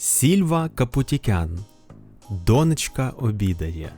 Сільва Капутікян. Донечка обідає.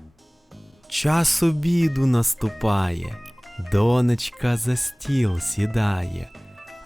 Час обіду наступає. Донечка за стіл сідає.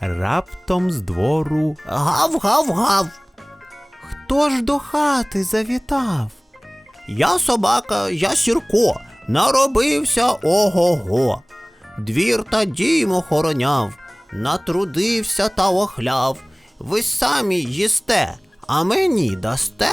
Раптом з двору Гав-гав-гав. хто ж до хати завітав? Я собака, я сірко, наробився ого-го. Двір та дім охороняв, натрудився та охляв. Ви самі їсте, а мені дасте?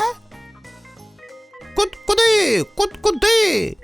Куд куди? Куд куди?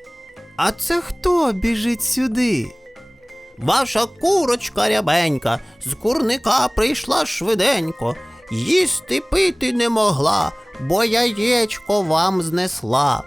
А це хто біжить сюди? Ваша курочка рябенька з курника прийшла швиденько. Їсти пити не могла, бо яєчко вам знесла.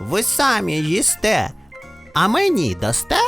Ви самі їсте, а мені дасте?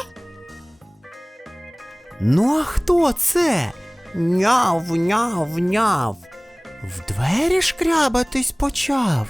Ну, а хто це? Няв, няв, няв. В двері шкрябатись почав.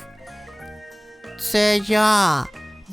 Це я,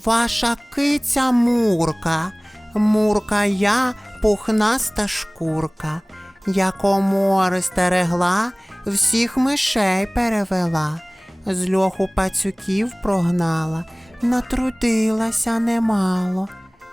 ваша киця Мурка. Мурка я, пухнаста шкурка. Я комори стерегла, всіх мишей перевела, з льоху пацюків прогнала, натрудилася немало.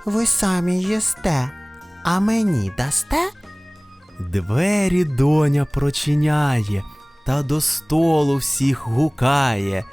Ви самі їсте, а мені дасте? Двері доня прочиняє та до столу всіх гукає.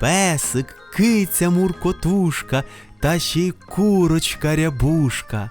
Песик, киця муркотушка та ще й курочка рябушка.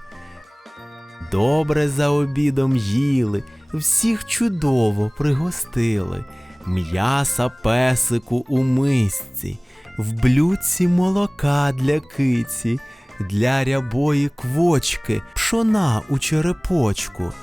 Добре за обідом їли, всіх чудово пригостили. М'яса песику у мисці, в блюдці молока для киці, для рябої квочки, пшона у черепочку.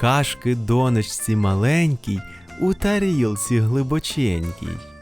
Кашки донечці маленькій у тарілці глибоченькій.